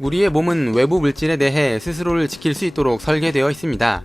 우리의 몸은 외부 물질에 대해 스스로를 지킬 수 있도록 설계되어 있습니다.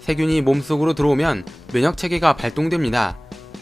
세균이 몸속으로 들어오면 면역 체계가 발동됩니다.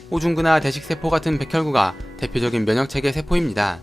오중구나 대식세포 같은 백혈구가 대표적인 면역 체계 세포입니다.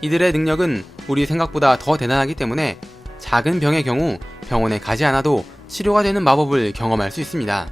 이들의 능력은 우리 생각보다 더 대단하기 때문에 작은 병의 경우 병원에 가지 않아도 치료가 되는 마법을 경험할 수 있습니다.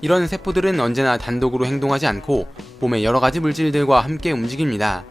이런 세포들은 언제나 단독으로 행동하지 않고 몸의 여러 가지 물질들과 함께 움직입니다.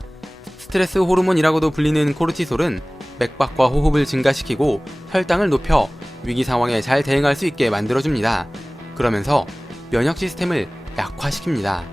스트레스 호르몬이라고도 불리는 코르티솔은 맥박과 호흡을 증가시키고 혈당을 높여 위기 상황에 잘 대응할 수 있게 만들어줍니다. 그러면서 면역 시스템을 약화시킵니다.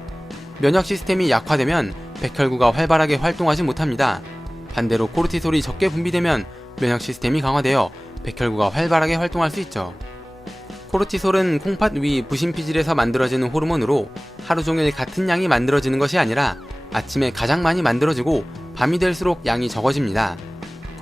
면역 시스템이 약화되면 백혈구가 활발하게 활동하지 못합니다. 반대로 코르티솔이 적게 분비되면 면역 시스템이 강화되어 백혈구가 활발하게 활동할 수 있죠. 코르티솔은 콩팥 위 부신피질에서 만들어지는 호르몬으로 하루 종일 같은 양이 만들어지는 것이 아니라 아침에 가장 많이 만들어지고 밤이 될수록 양이 적어집니다.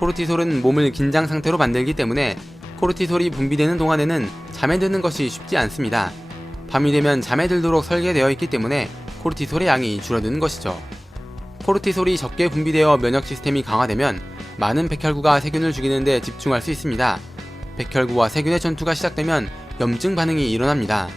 코르티솔은 몸을 긴장 상태로 만들기 때문에 코르티솔이 분비되는 동안에는 잠에 드는 것이 쉽지 않습니다. 밤이 되면 잠에 들도록 설계되어 있기 때문에 코르티솔의 양이 줄어드는 것이죠. 코르티솔이 적게 분비되어 면역 시스템이 강화되면 많은 백혈구가 세균을 죽이는 데 집중할 수 있습니다. 백혈구와 세균의 전투가 시작되면 염증 반응이 일어납니다.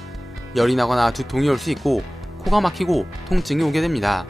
열이 나거나 두통이 올 수 있고 코가 막히고 통증이 오게 됩니다.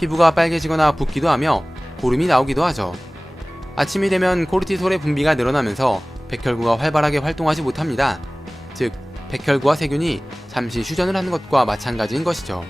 피부가 빨개지거나 붓기도 하며 고름이 나오기도 하죠. 아침이 되면 코르티솔의 분비가 늘어나면서 백혈구가 활발하게 활동하지 못합니다. 즉, 백혈구와 세균이 잠시 휴전을 하는 것과 마찬가지인 것이죠.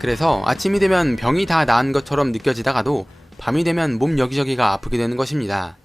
그래서 아침이 되면 병이 다 나은 것처럼 느껴지다가도 밤이 되면 몸 여기저기가 아프게 되는 것입니다.